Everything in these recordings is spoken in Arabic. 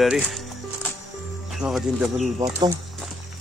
حنا غاديين دابا للباطو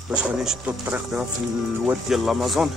باش غادي نشدو الطريق ديالنا في الواد ديال الأمازون؟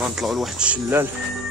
غنطلعو لواحد الشلال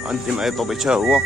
عندي معايا طوبي حتى هو.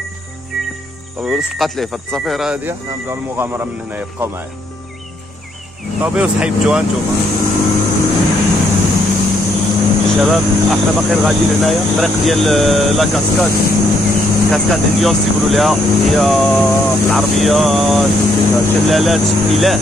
طوبي لصقات ليه فهاد الصفيره هادي؟ حنا نبداو المغامرة من هنايا بقاو معايا. طوبي وصحيبتو هانتوما شباب إحنا باقيين غاديين هنايا الطريق ديال لا كاسكاد. كاسكاد انديوس يقولوا لها هي بالعربيه شلالات اله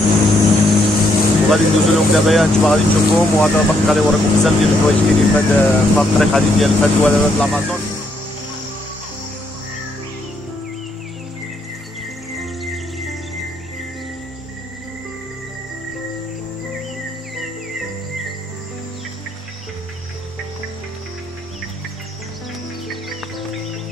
وغادي ندوزو لهم دابا يا انتما غادي تشوفوهم وهذا غادي يوريكم بزاف ديال الحوايج كاينين في هذا الطريق هذه ديال هذا الواد الأمازون.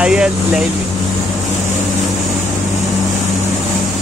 الخيال العلمي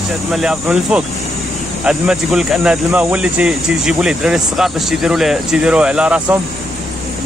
هاد الماء اللي هابط من الفوق هاد الماء تيقول لك أن هاد الماء هو اللي تيجيبوا ليه الدراري الصغار باش تيديروا ليه تيديروه على راسهم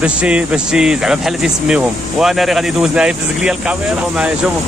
باش تي باش تي زعما بحال تيسميوهم. وأنا راه غادي يدوز معايا في ليا الكاميرا شوفوا معايا شوفوا.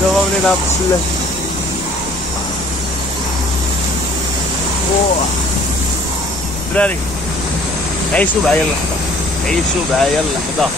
شوفوا منين هابط السلم دراري. عيشوا معايا اللحظة. عيشوا معايا اللحظة.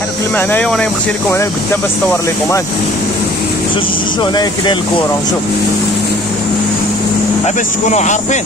حرك الماء هنايا وأنا مخشي لكم هنا قدام باش نصور لكم هاك شو شو شو هنايا كي داير الكورة وشوف. باش تكونوا عارفين؟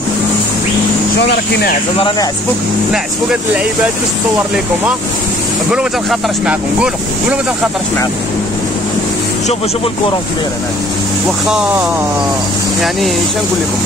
شو أنا راكي ناعس؟ أنا راه ناعس. فوق ناعس. فوق هاد اللعيبة هادي باش نصور لكم ها. قولوا ما تنخاطرش معاكم. قولوا قولوا ما تنخاطرش معاكم. شوفوا شوفوا ال courant كي داير هنا واخا يعني اش نقول لكم؟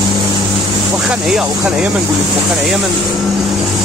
واخا نعيا واخا نعيا ما نقول لكم. واخا نعيا من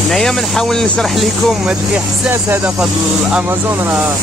نعيا ما نحاول نشرح لكم هذا الإحساس هذا في الأمازون. راه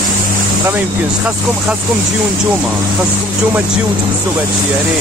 راه ما يمكنش. خاصكم خاصكم تجيو نتوما. خاصكم نتوما تجيو وتحسوا بهذا الشيء يعني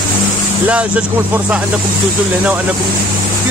لا جاتكم الفرصة أنكم تدوزوا لهنا وأنكم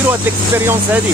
ديروا هاد l'expérience هادي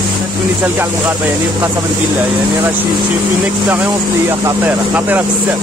حتى لكاع المغاربه يعني قسما بالله يعني راه شي شي une expérience اللي هي خطيره خطيره بزاف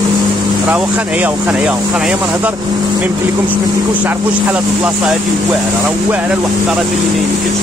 راه واخا نعيا واخا نعيا واخا نعيا ما نهضر ما يمكنلكمش ما يمكنلكمش تعرفوا شحال هاد البلاصه هادي واعره راه واعره لواحد الدرجه اللي ما يمكنش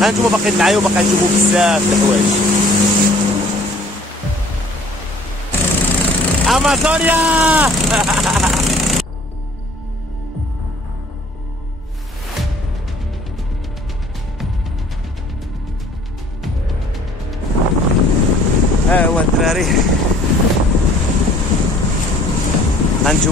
ها أنتم باقيين معايا وباقيين تشوفوا بزاف الحوايج امازونيا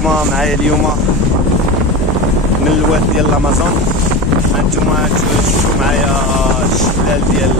هانتوما معايا اليوم. من الواد ديال الامازون هانتوما تشوفوا معايا الشلال ديال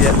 ديال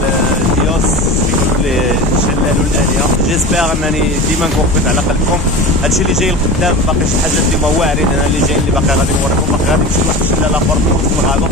ديوس. يقولوا ليه شلال الالهه جيسبيغ أنني ديما نكون على قلبكم. هادشي اللي جاي لقدام باقي شي حاجات اللي ما واعرين. أنا اللي جاي اللي باقي غادي نوريكم. باقي غادي نمشي لواحد الشلال اخر من وسط الغابه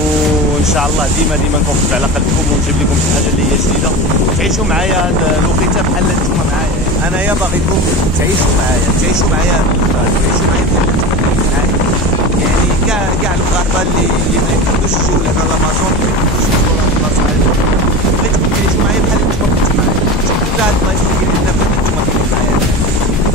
وإن شاء الله ديما ديما نكون على قلبكم ونجيب لكم شي حاجة اللي هي جديده تعيشوا معايا هاد الوقيته بحال نتوما معايا انايا باغيكم تعيشوا معايا تعيشوا معايا تعيشوا معايا معايا يعني كاع كاع المغاربه اللي اللي ما يحبوش يجيو لهنا لامازون ما يحبوش يجيو لهاد البلاصه هادي بغيتكم تعيشوا معايا بحال نتوما كنتوا معايا شوفوا كاع البلايص اللي كاينين هنا بحال نتوما كاينين معايا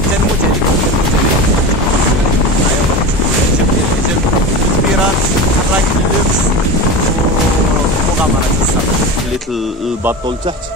تنموت عليكم تنموت عليكم معايا باغي تشوفوا العجب ديال العجب الكبيرات حراك اللبس ومغامرات السفر خليت الباطو لتحت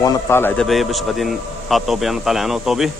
وأنا طالع دابا باش غادي طوبي أنا طالع أنا وطوبي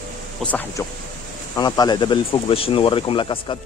وصاحبته أنا طالع دابا للفوق باش نوريكم لا كاسكاد.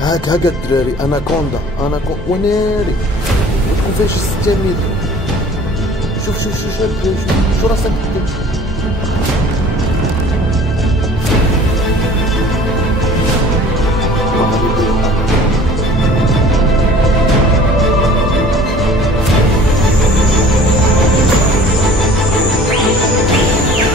هاك هاك الدراري اناكوندا اناكوندا وناري. وتكون فيها شي 6 متر شوف شوف شوف شوف شوف شو راسك.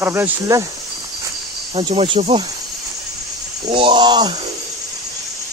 قربنا للشلال هانتوما تشوفوه واه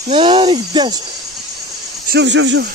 ناري قداش شوف شوف شوف.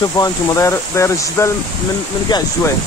شوفوا أنتم داير داير الجبل من من كاع الجوايه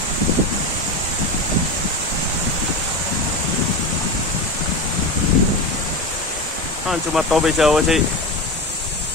ها أنتم الطوبي تا هو تي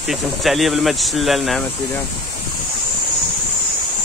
تيتمتع ليا بالماء الشلال نعم اسيدي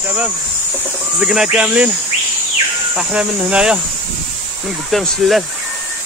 شباب زقنا كاملين. إحنا من هنايا من قدام الشلال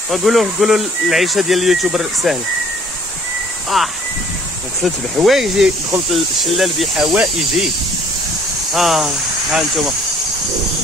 وقولوا قولوا العيشة ديال اليوتيوبر سهل. آه. دخلت بحوايجي. دخلت الشلال بحوائجي. آه ها أنتم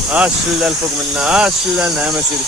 ها الشلال فوق منا. ها الشلال نعم اسيدي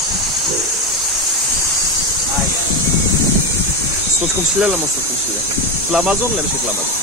صوتكم الشلال ولا ما صوتكم الشلال؟ في الأمازون ولا ماشي في الأمازون؟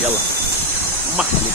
يلا. محلي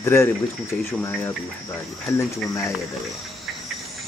الدراري بغيتكم تعيشوا معايا هاد اللحظة هادي. بحال نتوما معايا دابا.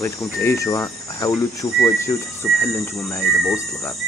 بغيتكم تعيشوا حاولوا تشوفوا هادشي وتحسوا بحال نتوما معايا دابا وسط الغابة.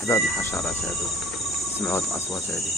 حدا هاد الحشرات هادو. سمعوا هاد الأصوات هادي.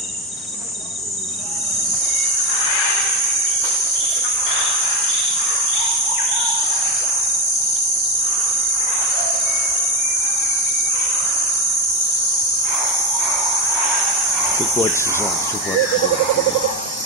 شوفوا هاد الشجاع شوفوا هاد الشجاع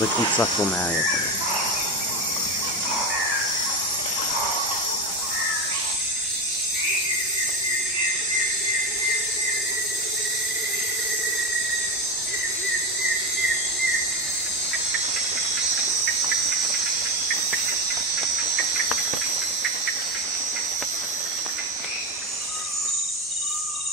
بغيتكم تصافوا معايا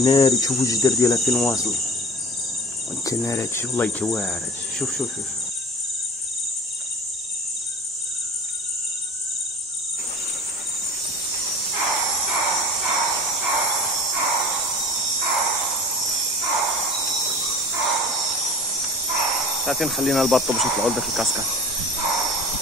وناري تشوفوا الجدار ديالها فين واصل. وانت نار هادشي والله يتواعر شوف شوف شوف صافي خلينا الباطو باش نطلعوا لداك الكاسكاد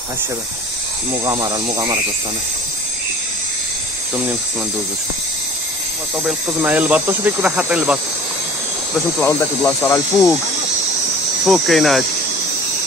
ها الشباب المغامرة المغامرة توصلنا شوف منين خصنا ندوزو؟ شوف الطوبيل القز معايا الباطو شوف كنا حاطين الباطو باش نطلعوا لذاك البلاصه راه الفوق الفوق كاين هادشي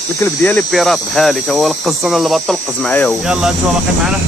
الكلب ديالي بيراط بحالي هو لقز أنا الباطو لقز معايا هو يلا انتوما باقي معنا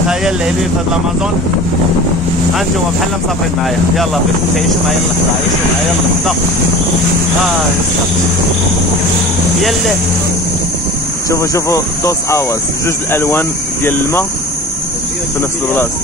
الخيال العلمي في هاد الامازون انتوما بحال مسافرين معايا يلا بغيتكم تعيشوا معايا اللحظه عيشوا معايا اللحظه آه يلا شوفوا شوفوا دوس اواز جوج الالوان ديال الماء في نفس البلاصه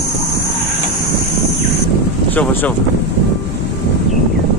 شوفوا شوفوا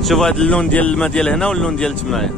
شوفوا هذا اللون ديال الماء ديال هنا واللون ديال تمايا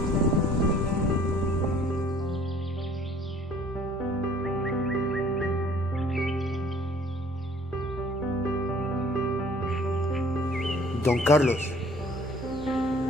Don Carlos,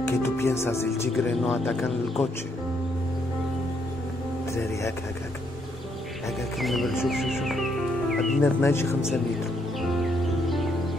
¿qué tú piensas? El tigre no ataca en el coche. دراري هاك هاك هاك هاك هاك شوف شوف شوف البنات ماشي خمسة متر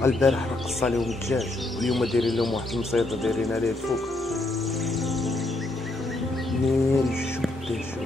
البارح رقص عليهم الدجاج واليوم دايرين لهم واحد المصيدة دايرين عليه الفوق. شو بدا شو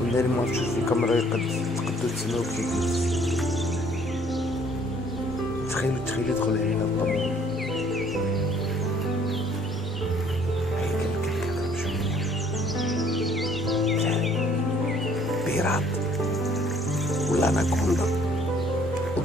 والناري ما عرفتش في الكاميرا يقد تقدروا تسمعوا كيف. تخيلوا تخيلوا يدخل علينا الطموح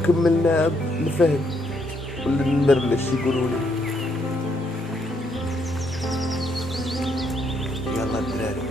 وكملنا بالفهم ولا نمرمش يقولوا لي. يلا الدراري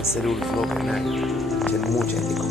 نسالوا الفلوق هنايا تنموت عليكم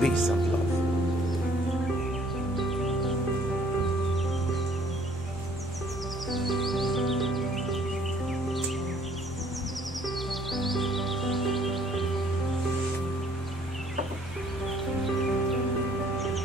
بيس.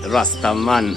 rastaman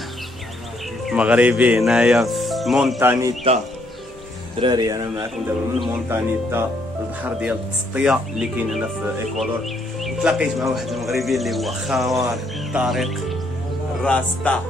مغربي هنايا في مونتانيتا. دراري أنا معكم دابا من مونتانيتا البحر ديال التسطيه اللي كاين هنا في ايكوادور تلاقيت مع واحد المغربي اللي هو خوار طارق راستا.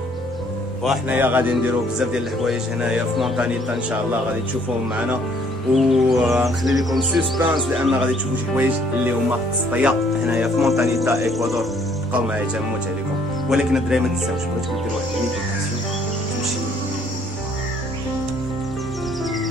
وحنايا غادي نديرو بزاف ديال الحوايج هنايا في مونتانيتا إن شاء الله غادي تشوفوهم معنا. ونخلي لكم suspense لأن غادي تشوفوا شي حوايج اللي هما في التسطيه هنايا في مونتانيتا ايكوادور بقاو معايا تنموت عليكم. ولكن الدراري ما تنساوش بغيتكم ديروا واحد ال méditation تمشي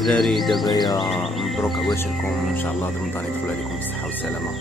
دراري دابا يا مبروك عواشركم. إن شاء الله رمضان يدخل عليكم بالصحه والسلامة.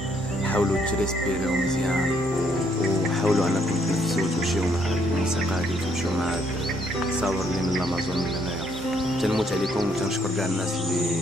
حاولوا تريسبيريو مزيان وحاولوا أنكم تنفسوا وتمشيو مع الموسيقى هذه وتمشيو مع التصاور اللي من الأمازون من هنايا. تنموت عليكم وتنشكر كاع الناس اللي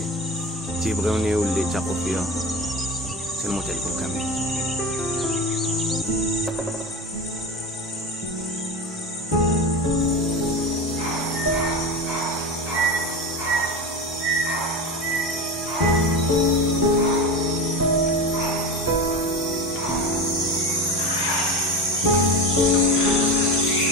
تيبغيوني واللي تاقوا فيا. تنموت عليكم كاملين